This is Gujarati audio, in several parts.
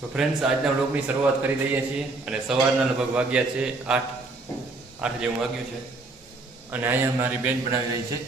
તો ફ્રેન્ડ્સ આજના બ્લોગની શરૂઆત કરી દઈએ છીએ અને સવારના લગભગ વાગ્યા છે આઠ. આઠ જેવું વાગ્યું છે. અને અહીંયા મારી બેન બનાવી રહી છે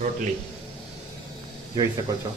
રોટલી. જોઈ શકો છો.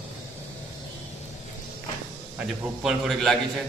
આજે ભૂખ પણ થોડીક લાગી છે.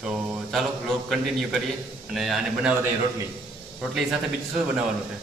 તો ચાલો બ્લોગ કન્ટિન્યુ કરીએ અને આને બનાવવા દઈએ રોટલી. રોટલી સાથે બીજું શું બનાવવાનું છે?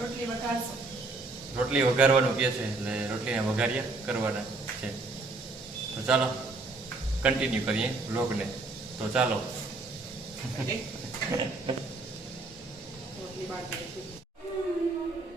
રોટલી વઘારશો. રોટલી વઘારવાનું કહે છે એટલે રોટલીને વઘાર્યા કરવાના છે. તો ચાલો. કન્ટિન્યુ કરીએ બ્લોગને તો ચાલો.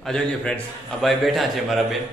આ જોઈએ ફ્રેન્ડ્સ આ ભાઈ બેઠા છે મારા બેન.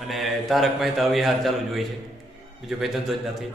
અને તારક મહેતા વિહાર ચાલુ જ હોય છે. બીજો કંઈ ધંધો જ નથી.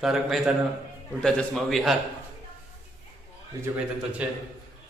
તારક મહેતાનો ઉલ્ટા ચશ્મા વિહાર. બીજો કંઈ ધંધો છે?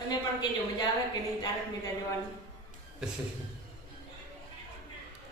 નહીં. પણ કેજો મજા આવે કે નહીં? તારક મહેતા જોવાની.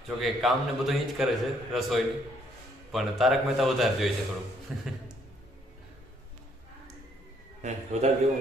જો કે કામ ને બધું એ જ કરે છે રસોઈનું. પણ તારક મહેતા વધારે જોઈએ છે થોડું હે, વધારે કેવું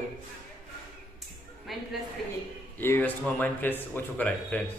માઇન્ડ ફ્રેશ થઈ ગઈ. એ વસ્તુમાં માઇન્ડ ફ્રેશ ઓછું કરાય ફ્રેન્ડ્સ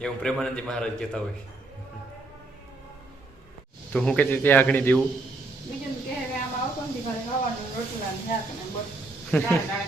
એવું પ્રેમાનંદી મહારાજ કહેતા હોય. તો હું કહેતી ત્યાં આગળ દેવું. બીજું કે હવે આમ આવતો નથી ખાવાનું રોટલા ને શાક ને બસ.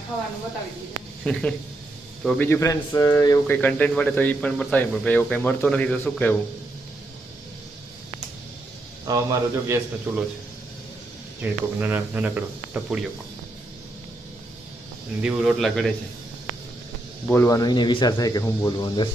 ખાવાનું બતાવી દીધું. તો બીજું ફ્રેન્ડ્સ એવું કંઈ કન્ટેન્ટ મળે તો એ પણ બતાવી પણ એવું કંઈ મળતો નથી તો શું કહેવું? આ અમારો જો ગેસનો ચૂલો છે. ઝીણકો નાના નાનકડો ટપુડિયો. દીવું રોટલા ઘડે છે. બોલવાનો એને વિચાર થાય કે હું બોલવું અંદર.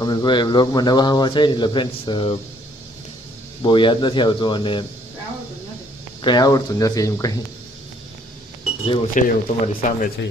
અમે કોઈ બ્લોગમાં નવા હવા છે ને એટલે ફ્રેન્ડ્સ બહુ યાદ નથી આવતું અને કંઈ આવડતું નથી એમ કંઈ. જેવું છે એવું તમારી સામે છે.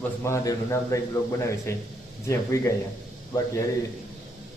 બસ મહાદેવનું નામ લઈ બ્લોગ બનાવી છે. જે ભૂઈ ગયા બાકી હરી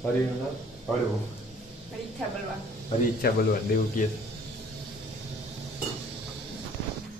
હરિનું નામ હળવું. હરી ઈચ્છા બોલવા દેવું કહે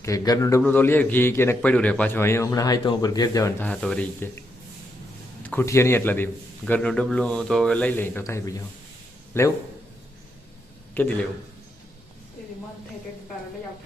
કે ઘરનું ડબલું તો લે ઘી કે પડ્યું રહે પાછું. અહીંયા હમણાં હાય તો ઉપર ઘેર જવાનું થાય તો રહી કે. ખૂટીએ નહીં એટલા દેવ. ઘરનું ડબલું તો હવે લઈ લઈ તો થાય બીજું લેવું? કેથી લેવું? મન થાય કે તારે લઈ આવ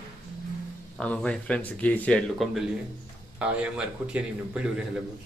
આમાં ભાઈ ફ્રેન્ડ્સ ઘી છે એટલું કમડલી આ એ અમારે ખૂટિયાની પડ્યું રહે લગભગ.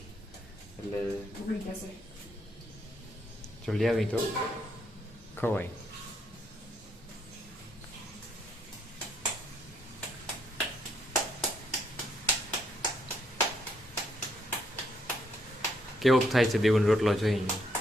એટલે જો જો લેવી તો ખવાય. કેવો થાય છે દેવન રોટલો જોઈને?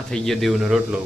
આ થઈ ગયો દેવનો રોટલો.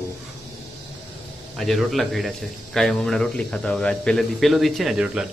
આજે રોટલા કર્યા છે. કાયમ હમણાં રોટલી ખાતા હવે આજ પહેલે દી પહેલો દિવસ છે ને આજે રોટલા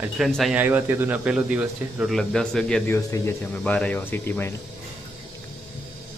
આજ ફ્રેન્ડ્સ અહીંયા આવ્યા તે ના પહેલો દિવસ છે. રોટલા દસ અગિયાર દિવસ થઈ ગયા છે. અમે બહાર આવ્યા સિટીમાં એને.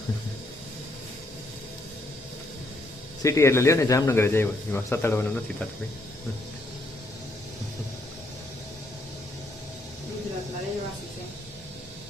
સિટી એટલે લ્યો ને જામનગર જ આવ્યો. એમાં સતાડવાનું નથી થતું કંઈ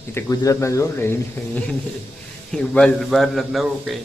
એ તો ગુજરાતના જો એ બહાર નવું કંઈ.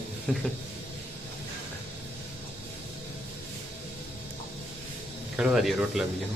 કરવા દો રોટલા બીજું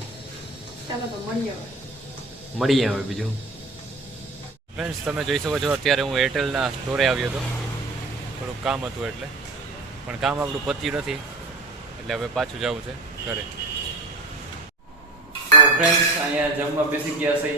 મળીએ હવે. બીજું. ફ્રેન્ડ્સ તમે જોઈ શકો છો અત્યારે હું એરટેલના સ્ટોરે આવ્યો હતો. થોડુંક કામ હતું એટલે. પણ કામ આપણું પત્યું નથી. એટલે હવે પાછું જવું છે ઘરે. તો ફ્રેન્ડ્સ અહીંયા જમવા બેસી ગયા છે.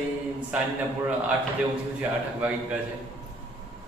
સાંજના પૂરા આઠ જેવું થયું છે આઠ વાગી ગયા છે.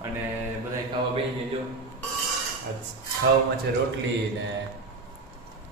અને બધા ખાવા બેસી જો. ખાવામાં છે રોટલી ને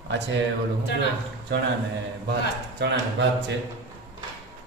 આ છે ઓલું ચણા. ચણા ને ભાત. ભાત. ચણા ને ભાત છે.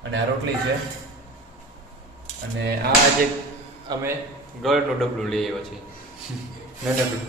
અને આ રોટલી છે. અને આ આજે અમે ગળનો ડબલું લઈ આવ્યો છીએ. નાનકડું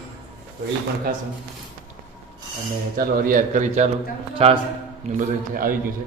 તો એ પણ ખાશું. અને ચાલો હરિયાર કરી ચાલો. છાશ ને બધું છે, આવી ગયું છે.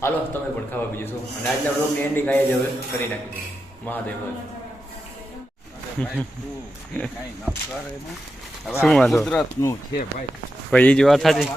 હાલો તમે પણ ખાવા બીજું શું? અને આજના બ્લોગની એન્ડિંગ આવી જ હવે. કરી નાખી મહાદેવ. શું વાંધો? ભાઈ, એ વાત સાચી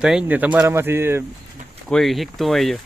તો જ ને, તમારામાંથી કોઈ શીખતું હોય.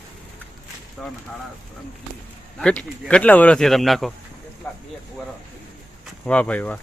કેટલા વર્ષથી તમે નાખો વાહ ભાઈ, વાહ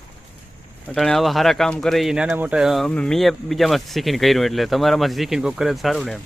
અટાણે આવા સારા કામ કરે એ નાના મોટા, અમે મેં બીજામાં શીખીને કર્યું એટલે તમારામાંથી શીખીને કોઈ કરે સારું ને એમ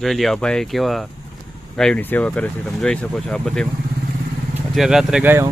જોઈ લ્યો ભાઈ કેવા ગાયોની સેવા કરે છે, તમે જોઈ શકો છો આ બધેમાં. અત્યારે રાત્રે ગાયો